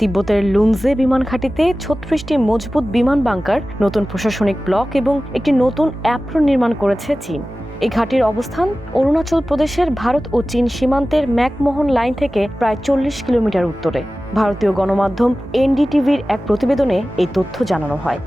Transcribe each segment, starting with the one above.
তিব্বতের লুমজে বিমান ঘাঁটিতে ছত্রিশটি মজবুত বিমান বাংকার, নতুন প্রশাসনিক ব্লক এবং একটি নতুন অ্যাপ্রো নির্মাণ করেছে চীন। এই ঘাঁটির অবস্থান অরুণাচল প্রদেশের ভারত ও চীন সীমান্তের ম্যাকমোহন লাইন থেকে প্রায় চল্লিশ কিলোমিটার উত্তরে। ভারতীয় গণমাধ্যম এনডিটিভির এক প্রতিবেদনে এই তথ্য জানানো হয়।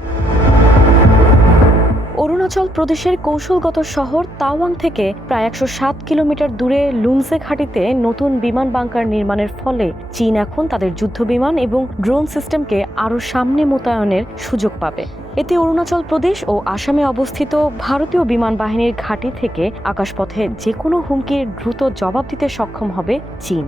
অরুণাচল প্রদেশের কৌশলগত শহর তাওয়াং থেকে প্রায় একশো সাত কিলোমিটার দূরে লুমসে ঘাটিতে নতুন বিমান বাংকার নির্মাণের ফলে চীন এখন তাদের যুদ্ধ বিমান এবং ড্রোন সিস্টেমকে আরও সামনে মোতায়েনের সুযোগ পাবে। এতে অরুণাচল প্রদেশ ও আসামে অবস্থিত ভারতীয় বিমান বাহিনীর ঘাঁটি থেকে আকাশপথে যে কোনো হুমকির দ্রুত জবাব দিতে সক্ষম হবে চীন।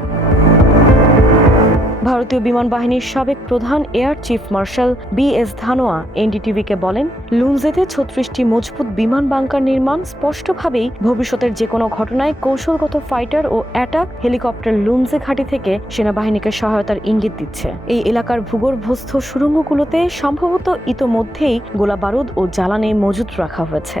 ভারতীয় বিমান বাহিনীর সাবেক প্রধান air chief marshal B S Dhanoa এনডিটিভিকে বলেন লুনজেতে ছত্রিশটি মজবুত বিমান বাংকার নির্মাণ স্পষ্টভাবেই ভবিষ্যতের যে কোনো ঘটনায় কৌশলগত ফাইটার ও অ্যাটাক হেলিকপ্টার লুনজে ঘাঁটি থেকে সেনাবাহিনীকে সহায়তার ইঙ্গিত দিচ্ছে। এই এলাকার ভূগর্ভস্থ সুড়ঙ্গগুলোতে সম্ভবত ইতোমধ্যেই গোলাবারুদ ও জ্বালানি মজুত রাখা হয়েছে।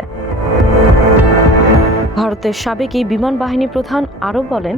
ভারতের সাবেক এই বিমান বাহিনী প্রধান আরও বলেন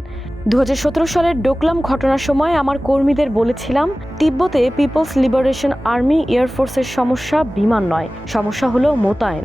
দু হাজার সতেরো সালের ডোকলাম ঘটনার সময় আমার কর্মীদের বলেছিলাম, তিব্বতে পিপলস লিবারেশন আর্মি এয়ারফোর্সের সমস্যা বিমান নয়, সমস্যা হলো মোতায়েন।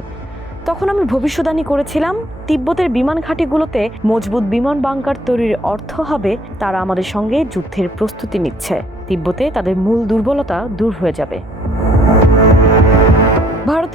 তখন আমি ভবিষ্যদ্বাণী করেছিলাম, তিব্বতের বিমান ঘাঁটিগুলোতে মজবুত বিমান বাংকার তৈরির অর্থ হবে, তারা আমাদের সঙ্গে যুদ্ধের প্রস্তুতি নিচ্ছে। তিব্বতে তাদের মূল দুর্বলতা দূর হয়ে যাবে।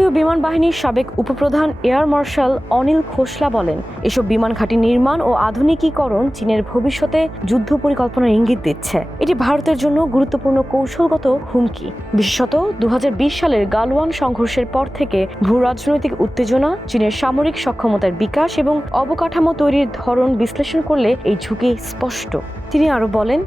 ভারতীয় বিমান বাহিনীর সাবেক উপপ্রধান এয়ার মার্শাল অনিল খোসলা বলেন, এসব বিমান ঘাঁটি নির্মাণ ও আধুনিকীকরণ চীনের ভবিষ্যতে যুদ্ধ পরিকল্পনার ইঙ্গিত দিচ্ছে। এটি ভারতের জন্য গুরুত্বপূর্ণ কৌশলগত হুমকি। বিশেষত দু হাজার বিশ সালের গালওয়ান সংঘর্ষের পর থেকে ভূ রাজনৈতিক উত্তেজনা, চীনের সামরিক সক্ষমতার বিকাশ এবং অবকাঠামো তৈরির ধরন বিশ্লেষণ করলে এই ঝুঁকি স্পষ্ট। তিনি আরও বলেন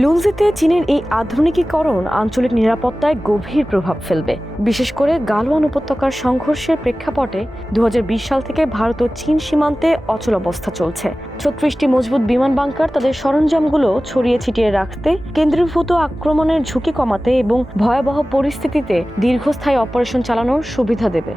লুমজিতে চীনের এই আধুনিকীকরণ আঞ্চলিক নিরাপত্তায় গভীর প্রভাব ফেলবে। বিশেষ করে গালওয়ান উপত্যকার সংঘর্ষের প্রেক্ষাপটে দু হাজার বিশ সাল থেকে ভারত ও চীন সীমান্তে অচল অবস্থা চলছে। ছত্রিশটি মজবুত বিমান বাংকার তাদের সরঞ্জামগুলো ছড়িয়ে ছিটিয়ে রাখতে, কেন্দ্রীভূত আক্রমণের ঝুঁকি কমাতে এবং ভয়াবহ পরিস্থিতিতে দীর্ঘস্থায়ী অপারেশন চালানোর সুবিধা দেবে।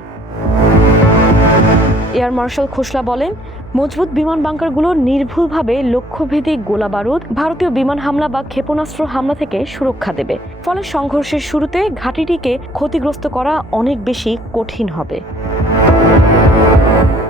এয়ার মার্শাল খোসলা বলেন মজবুত বিমান বাংকারগুলো নির্ভুলভাবে লক্ষ্যভেদী গোলাবারুদ ভারতীয় বিমান হামলা বা ক্ষেপণাস্ত্র হামলা থেকে সুরক্ষা দেবে। ফলে সংঘর্ষের শুরুতে ঘাঁটিটিকে ক্ষতিগ্রস্ত করা অনেক বেশি কঠিন হবে।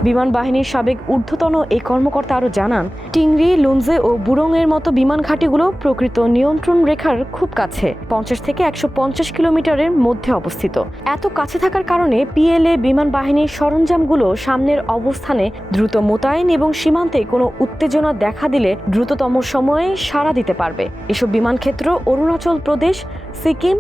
বিমান বাহিনীর সাবেক ঊর্ধ্বতন এই কর্মকর্তা আরও জানান, টিংরি লুমজে ও বুরংয়ের মতো বিমান ঘাঁটিগুলো প্রকৃত নিয়ন্ত্রণ রেখার খুব কাছে, পঞ্চাশ থেকে একশো পঞ্চাশ কিলোমিটারের মধ্যে অবস্থিত। এত কাছে থাকার কারণে পিএলএ বিমান বাহিনীর সরঞ্জামগুলো সামনের অবস্থানে দ্রুত মোতায়েন এবং সীমান্তে কোনো উত্তেজনা দেখা দিলে দ্রুততম সময়ে সাড়া দিতে পারবে। এসব বিমান ক্ষেত্র অরুণাচল প্রদেশ, সিকিম,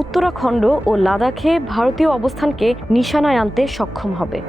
উত্তরাখণ্ড ও লাদাখে ভারতীয় অবস্থানকে নিশানায় আনতে সক্ষম হবে।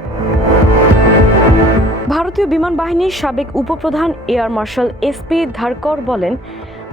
ভারতীয় বিমান বাহিনীর সাবেক উপপ্রধান এয়ার মার্শাল এসপি ধারকর বলেন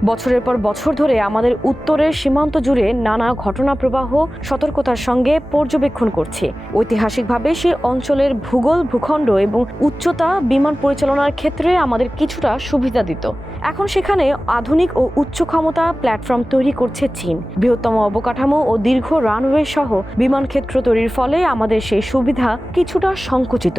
বছরের পর বছর ধরে আমাদের উত্তরের সীমান্ত জুড়ে নানা ঘটনা প্রবাহ সতর্কতার সঙ্গে পর্যবেক্ষণ করছি। ঐতিহাসিকভাবে সে অঞ্চলের ভূগোল, ভূখণ্ড এবং উচ্চতা বিমান পরিচালনার ক্ষেত্রে আমাদের কিছুটা সুবিধা দিত। এখন সেখানে আধুনিক ও উচ্চ ক্ষমতা প্ল্যাটফর্ম তৈরি করছে চীন। বৃহত্তম অবকাঠামো ও দীর্ঘ রানওয়ে সহ বিমান ক্ষেত্র তৈরির ফলে আমাদের সেই সুবিধা কিছুটা সংকুচিত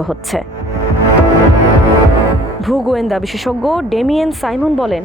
হচ্ছে। ভূগোয়েন্দা বিশেষজ্ঞ ডেমিয়েন সাইমন বলেন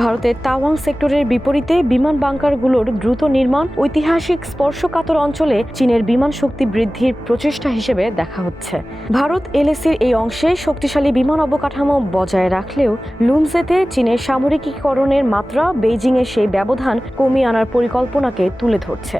ভারতের তাওয়াং সেক্টরের বিপরীতে বিমান বাংকারগুলোর দ্রুত নির্মাণ, ঐতিহাসিক স্পর্শকাতর অঞ্চলে চীনের বিমান শক্তি বৃদ্ধির প্রচেষ্টা হিসেবে দেখা হচ্ছে। ভারত এলএসির এই অংশে শক্তিশালী বিমান অবকাঠামো বজায় রাখলেও লুমজেতে চীনের সামরিকীকরণের মাত্রা বেইজিংয়ের সেই ব্যবধান কমিয়ে আনার পরিকল্পনাকে তুলে ধরছে।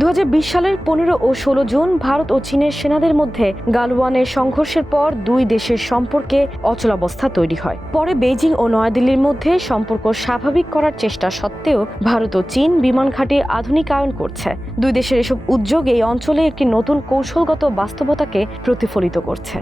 দু হাজার বিশ সালের পনেরো ও ষোলো জুন ভারত ও চীনের সেনাদের মধ্যে গালওয়ানের সংঘর্ষের পর দুই দেশের সম্পর্কে অচলাবস্থা তৈরি হয়। পরে বেজিং ও নয়াদিল্লির মধ্যে সম্পর্ক স্বাভাবিক করার চেষ্টা সত্ত্বেও ভারত ও চীন বিমান ঘাঁটি আধুনিকায়ন করছে। দুই দেশের এসব উদ্যোগ এই অঞ্চলে একটি নতুন কৌশলগত বাস্তবতাকে প্রতিফলিত করছে।